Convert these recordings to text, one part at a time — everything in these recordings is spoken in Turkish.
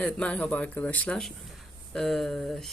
Evet merhaba arkadaşlar. Ee,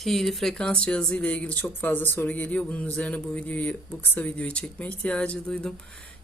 Healy frekans cihazı ile ilgili çok fazla soru geliyor. Bunun üzerine bu videoyu, bu kısa videoyu çekme ihtiyacı duydum.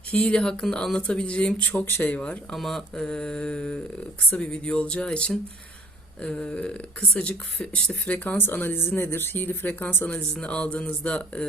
Healy hakkında anlatabileceğim çok şey var ama e, kısa bir video olacağı için e, kısacık işte frekans analizi nedir? Healy frekans analizini aldığınızda e,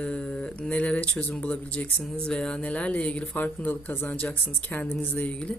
nelere çözüm bulabileceksiniz veya nelerle ilgili farkındalık kazanacaksınız kendinizle ilgili.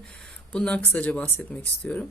Bundan kısaca bahsetmek istiyorum.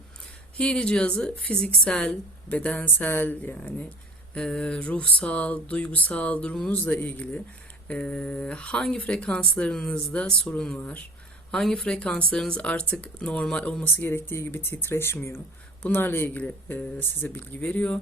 Healy cihazı fiziksel, bedensel yani e, ruhsal, duygusal durumunuzla ilgili e, hangi frekanslarınızda sorun var, hangi frekanslarınız artık normal olması gerektiği gibi titreşmiyor. Bunlarla ilgili e, size bilgi veriyor.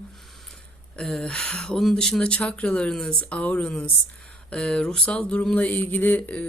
E, onun dışında çakralarınız, auranız, e, ruhsal durumla ilgili e,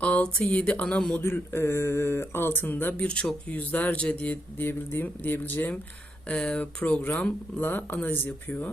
6-7 ana modül e, altında birçok yüzlerce diye diyebildiğim diyebileceğim e, programla analiz yapıyor.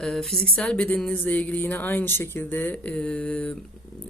E, fiziksel bedeninizle ilgili yine aynı şekilde e,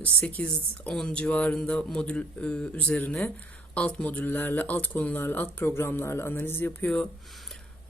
8-10 civarında modül üzerine alt modüllerle, alt konularla, alt programlarla analiz yapıyor.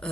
Ee,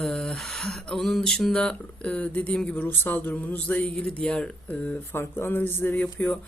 onun dışında e, dediğim gibi ruhsal durumunuzla ilgili diğer e, farklı analizleri yapıyor.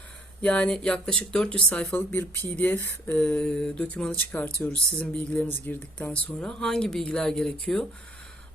Yani yaklaşık 400 sayfalık bir PDF e, dokümanı çıkartıyoruz sizin bilgileriniz girdikten sonra. Hangi bilgiler gerekiyor?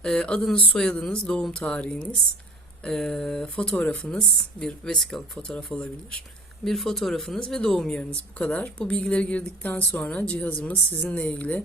E, adınız, soyadınız, doğum tarihiniz, e, fotoğrafınız, bir vesikalık fotoğraf olabilir. Bir fotoğrafınız ve doğum yeriniz bu kadar. Bu bilgileri girdikten sonra cihazımız sizinle ilgili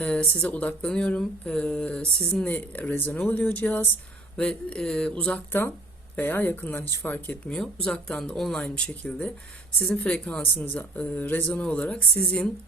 e, size odaklanıyorum. E, sizinle rezone oluyor cihaz ve e, uzaktan veya yakından hiç fark etmiyor. Uzaktan da online bir şekilde sizin frekansınıza e, rezone olarak sizin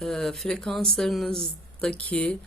e, frekanslarınızdaki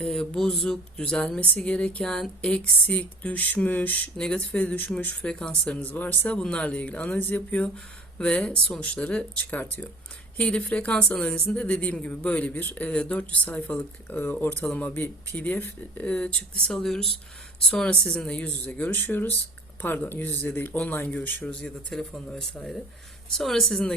e, bozuk, düzelmesi gereken, eksik, düşmüş, negatife düşmüş frekanslarınız varsa bunlarla ilgili analiz yapıyor ve sonuçları çıkartıyor. Healy frekans analizinde dediğim gibi böyle bir e, 400 sayfalık e, ortalama bir PDF e, çıktısı alıyoruz. Sonra sizinle yüz yüze görüşüyoruz. Pardon yüz yüze değil online görüşüyoruz ya da telefonla vesaire. Sonra sizinle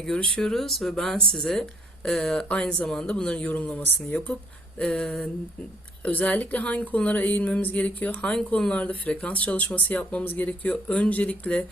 görüşüyoruz ve ben size e, aynı zamanda bunların yorumlamasını yapıp e, özellikle hangi konulara eğilmemiz gerekiyor, hangi konularda frekans çalışması yapmamız gerekiyor. Öncelikle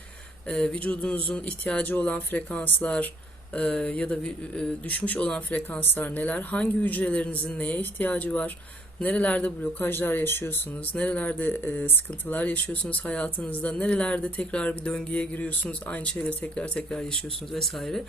e, vücudunuzun ihtiyacı olan frekanslar, e, ya da e, düşmüş olan frekanslar neler, hangi hücrelerinizin neye ihtiyacı var, nerelerde blokajlar yaşıyorsunuz, nerelerde e, sıkıntılar yaşıyorsunuz hayatınızda, nerelerde tekrar bir döngüye giriyorsunuz, aynı şeyleri tekrar tekrar yaşıyorsunuz vesaire.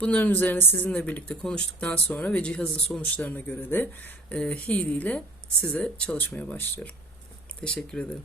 Bunların üzerine sizinle birlikte konuştuktan sonra ve cihazın sonuçlarına göre de e, Healy ile size çalışmaya başlıyorum. Teşekkür ederim.